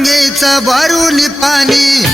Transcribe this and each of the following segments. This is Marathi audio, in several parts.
गंगेचं बारुली पाणी.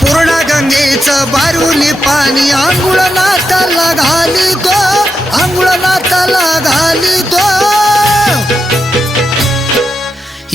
पूर्ण गंगेचं बारुली पाणी. आंघोळ नाताला घालितो आंघोळ नाताला घालितो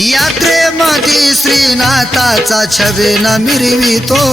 यात्रेमध्ये श्रीनाथाचा छबेना मिरवितो.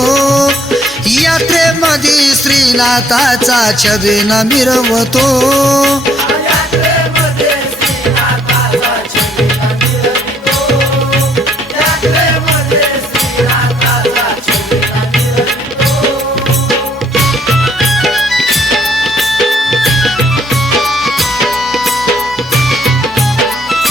यात्रेमध्ये श्रीनाथाचा छबेना मिरवतो.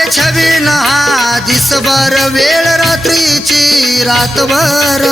चाले छबीन हा दिसभर वेळ रात्रीची रातभर.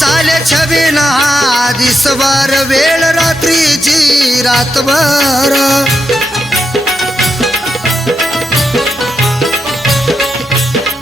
साले छबीन हा दिसभर वेळ रात्रीची रातभर.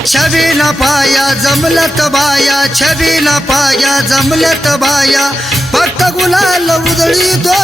छबीन पाया जमलत बाया छबीन पाया जमलत बाया फक्त गुलाल उधळीतो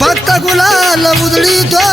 फक्त गुलाल उधळीतो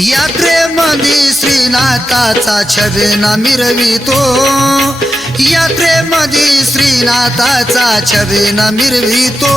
यात्रेमध्ये श्रीनाथाचा छबेना मिरवितो. यात्रेमध्ये श्रीनाथाचा छबेना मिरवितो.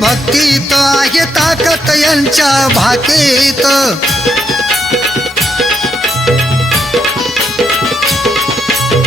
भक्तीत आहे ताकत यांच्या भाकेत.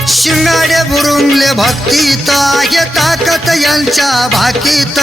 शिंगाडे बुरुंगले भक्तीत आहे ताकत यांच्या भाकीत.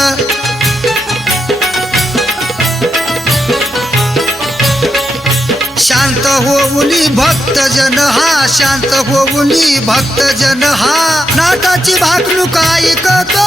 शांत होऊनी भक्त जन हा शांत होऊनी भक्त जन हा. नाताची भाकणूक ऐकतो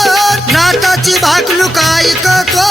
नाताची भाकणूक ऐकतो.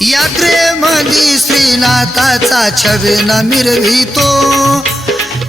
यात्रेमध्ये श्रीनाथाचा छबेना मिरवितो.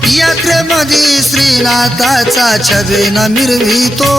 यात्रेमध्ये श्रीनाथाचा छबेना मिरवितो.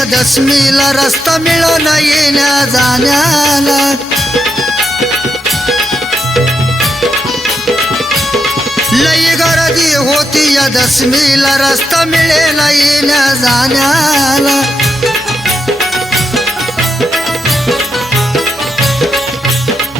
होती या दशमीला रस्ता मिळून येण्या जाण्याला. लई गर्दी होती या दशमीला रस्ता मिळेला येण्या जाण्याला.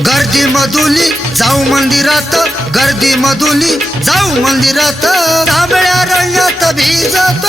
गर्दी मधुली जाऊ मंदिरात गर्दी मधुली जाऊ मंदिरात तांबड्या रंगात भिजत.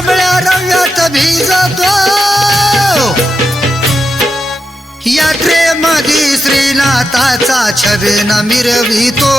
जांभळ्या रंगात भिजतो. यात्रेमध्ये श्रीनाथाचा छबेना मिरवितो.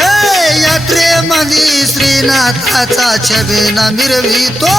हे यात्रेमध्ये श्रीनाथाचा छबेना मिरवितो.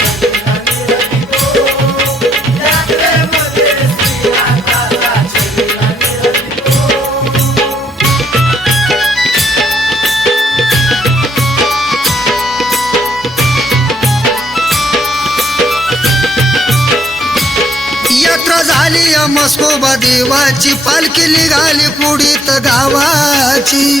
झाली मस्कोबा देवाची पालखी निघाली पुढीत गावाची.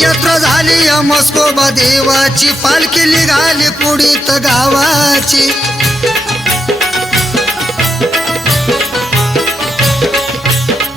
यात्रा झाली मस्कोबा देवाची पालखी निघाली पुढीत गावाची.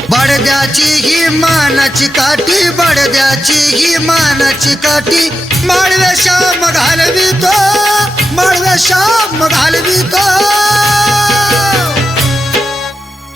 बडद्याची ही मानाची काठी बडद्याची ही मानाची काठी. माळव्या श्याम घालवितो माळव्या श्याम घालवितो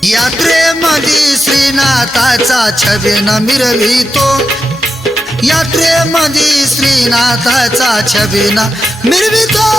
यात्रेमध्ये श्रीनाथाचा छबेन मिरवितो. यात्रेमध्ये श्रीनाथाचा छबेन मिरवितो.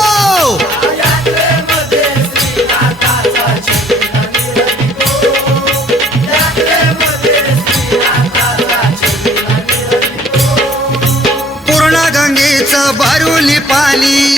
भरुली पाली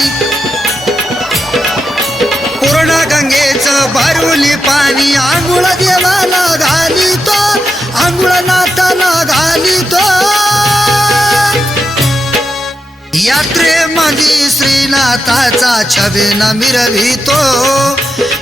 श्रीनाथाचा छबीन मिरवितो.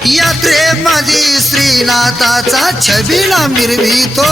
यात्रे प्रेमदी श्रीनाथाचा छबीन मिरवितो.